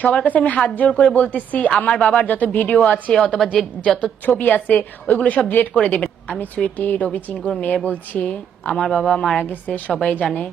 সবার কাছে আমি হাত জোর করে বলতেছি, আমার বাবার যত ভিডিও আছে অথবা যে যত ছবি আছে, ওইগুলো সব ডিলিট করে দেবেন। আমি সুইটি, রবি চিঙ্কুর মেয়ে বলছি, আমার বাবা মারা গেছে, সবাই জানে।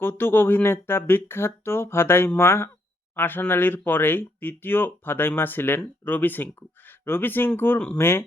কৌতুক অভিনেতা বিখ্যাত ফাদাইমা আসান আলীর পরেই দ্বিতীয় ফাদাইমা ছিলেন রবি সিংকু রবি সিংকুর মেয়ে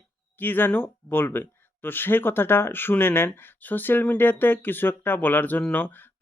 কি যেন বলবে? তো সেই কথাটা শুনে নেন। সোশ্যাল মিডিয়াতে কিছু একটা বলার জন্য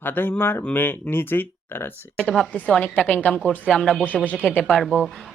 ফাদাইমার মেয়ে নিজেই হয়তো ভাবতেছি অনেক টাকা ইনকাম করছে আমরা বসে বসে খেতে পারব।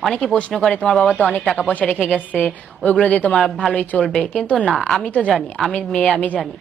অনেকে প্রশ্ন করে তোমার বাবা তো অনেক টাকা পয়সা রেখে গেছে ওইগুলো দিয়ে তোমার ভালোই চলবে। কিন্তু না আমি তো জানি আমি মেয়ে আমি জানি।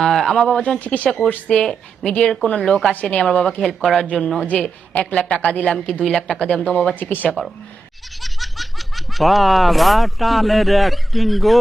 আর আমার বাবা যখন চিকিৎসা করছে মিডিয়ার কোনো লোক আসেনি আমার বাবাকে হেল্প করার জন্য যে এক লাখ টাকা দিলাম কি দুই লাখ টাকা দিলাম তোমার বাবা চিকিৎসা করো? বাবা টানের অ্যাক্টিং গো।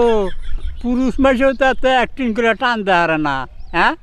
পুরুষ মাসেও তো এত অ্যাক্টিং করে টান দেয় না হ্যাঁ?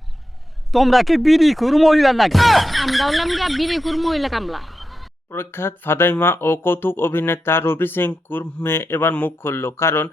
তোমরা কি বিড়ি খুর মহিলা নাকি? আমরা হলাম গিয়া বিরিকুর মহিলা কামলা। প্রখ্যাত ফাদাইমা ও কৌতুক অভিনেতা রবি সিংকুর মেয়ে এবার মুখ খুলল কারণ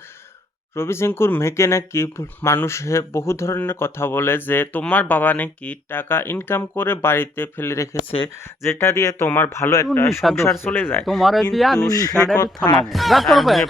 রবি সিংকুর মেয়েকে নাকি মানুষে বহু ধরনের কথা বলে যে তোমার বাবা নাকি টাকা ইনকাম করে বাড়িতে ফেলে রেখেছে যেটা দিয়ে তোমার ভালো একটা সংসার চলে যায়। তোমার কিন্তু সে কথা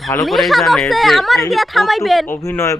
ভালো করে জানে যে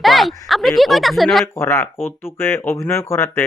বা অভিনয় করা কৌতুকে অভিনয় করাতে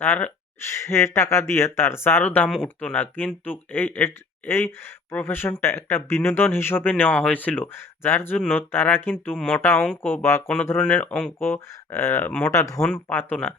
তার সে টাকা দিয়ে তার চারও দাম উঠতো না। কিন্তু এই এই প্রফেশনটা একটা বিনোদন হিসেবে নেওয়া হয়েছিল। যার জন্য তারা কিন্তু মোটা অঙ্ক বা কোনো ধরনের অঙ্ক মোটা ধন পাতো না।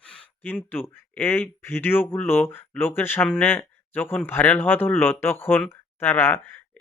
কিন্তু এই ভিডিওগুলো লোকের সামনে যখন ভাইরাল হওয়া ধরলো, তখন তারা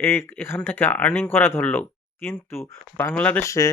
এই, এখান থেকে আর্নিং করা ধরলো। কিন্তু বাংলাদেশে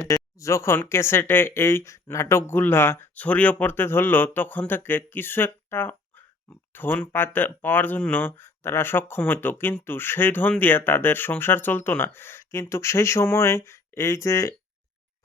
যখন ক্যাসেটে এই নাটকগুলা ছড়িয়ে পড়তে ধরলো, তখন থেকে কিছু একটা ধন পাতে, পাওয়ার জন্য তারা সক্ষম হতো কিন্তু সেই ধন দিয়ে তাদের সংসার চলতো না। কিন্তু সেই সময়ে এই যে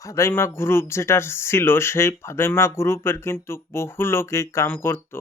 ফাদাইমা গ্রুপ যেটা ছিল, সেই ফাদাইমা গ্রুপের কিন্তু বহু লোকেই কাম করত।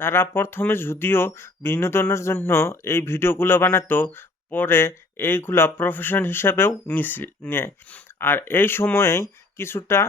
তারা প্রথমে যদিও বিনোদনের জন্য এই ভিডিওগুলো বানাতো পরে এইগুলা প্রফেশন হিসাবেও নেয়। আর এই সময়ে কিছুটা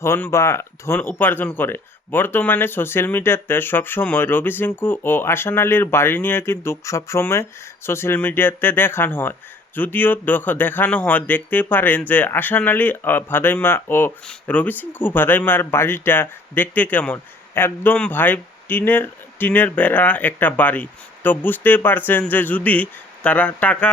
ধন বা ধন উপার্জন করে। বর্তমানে সোশ্যাল মিডিয়াতে সবসময় রবি সিংকু ও আসান আলীর বাড়ি নিয়ে কিন্তু সবসময় সোশ্যাল মিডিয়াতে দেখানো হয়। যদিও দেখ- দেখানো হয়, দেখতেই পারেন যে আসান আলী ভাদাইমা ও রবি সিংকু ভাদাইমার বাড়িটা দেখতে কেমন? একদম ভাই টিনের টিনের বেড়া একটা বাড়ি। তো বুঝতেই পারছেন যে যদি তারা টাকা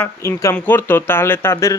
ইনকাম করতো, তাহলে তাদের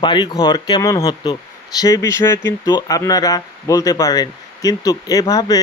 বাড়িঘর কেমন হতো? সেই বিষয়ে কিন্তু আপনারা বলতে পারেন। কিন্তু এভাবে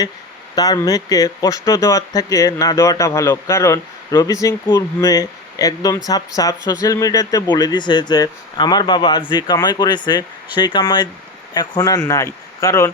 তার মেয়েকে কষ্ট দেওয়ার থেকে না দেওয়াটা ভালো। কারণ রবি সিংকুর মেয়ে একদম সাপ সাপ সোশ্যাল মিডিয়াতে বলে দিছে যে, আমার বাবা যে কামাই করেছে, সেই কামাই এখন আর নাই। কারণ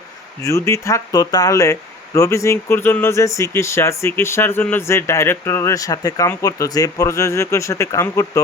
যদি থাকতো তাহলে রবি সিংকুর জন্য যে চিকিৎসা, চিকিৎসার জন্য যে ডাইরেক্টরের সাথে কাম করতো, যে প্রযোজকের সাথে কাম করতো,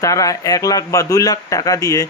তারা এক লাখ বা দুই লাখ টাকা দিয়ে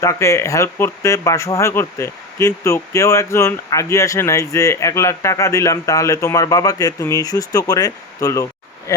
তাকে হেল্প করতে বা সহায় করতে। কিন্তু কেউ একজন আগিয়ে আসে নাই যে, এক লাখ টাকা দিলাম, তাহলে তোমার বাবাকে তুমি সুস্থ করে তোলো।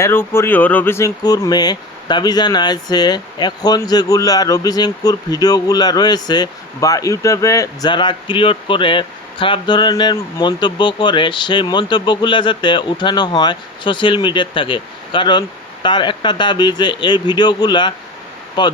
এর উপরিও রবি সিংকুর মেয়ে দাবি জানায় যে এখন যেগুলা রবি সিংকুর ভিডিওগুলা রয়েছে বা ইউটিউবে যারা ক্রিয়েট করে, খারাপ ধরনের মন্তব্য করে, সেই মন্তব্যগুলো যাতে উঠানো হয় সোশ্যাল মিডিয়ার থেকে। কারণ তার একটা দাবি যে এই ভিডিওগুলা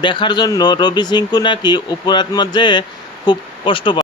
দেখার জন্য রবি সিংকু নাকি উপরাত্মা যে খুব কষ্ট